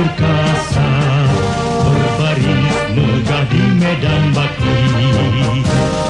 perkasa Berbaris megah di medan bakti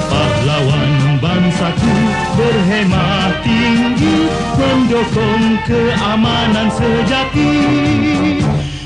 Pahlawan bangsaku berhemat tinggi Mendukung keamanan sejati.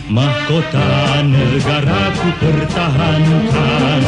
Mahkota negaraku pertahankan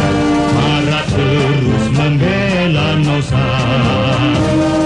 Marat terus membela Nusa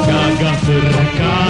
Gagah perkasa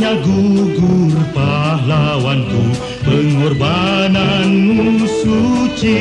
Andanya gugur pahlawanku Pengorbananmu suci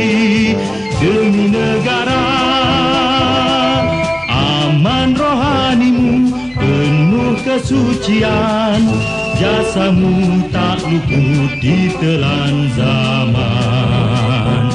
demi negara. Kesucian Jasamu tak luput di telan zaman.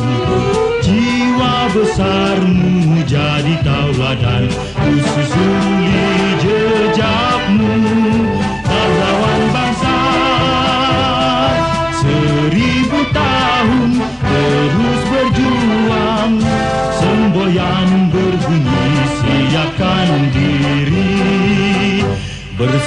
Jiwa besarmu jadi tauladan Ususuli jejakmu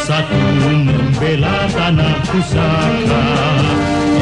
Bersatu membela tanah pusaka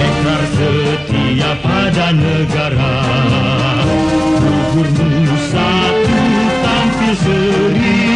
Ekrar setia pada negara. Gugurmu satu tampil seribu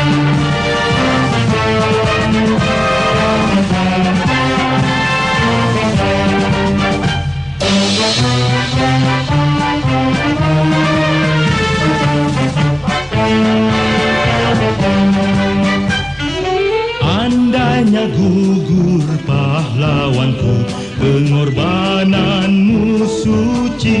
Andainya gugur pahlawanku Pengorbananmu suci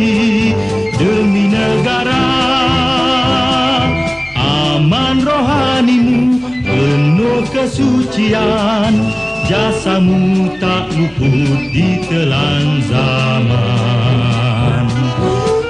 demi negara. Aman rohanimu penuh kesucian Jasamu tak luput di telan zaman.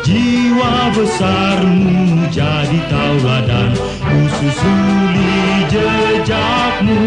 Jiwa besarmu jadi tauladan Ususuli jejakmu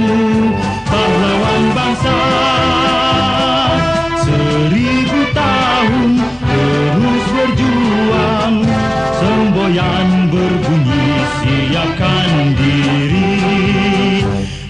Semboyan berbunyi siapkan diri.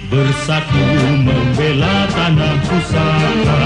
Bersatu membela tanah pusaka.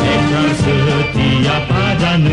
Ekrar setia pada negara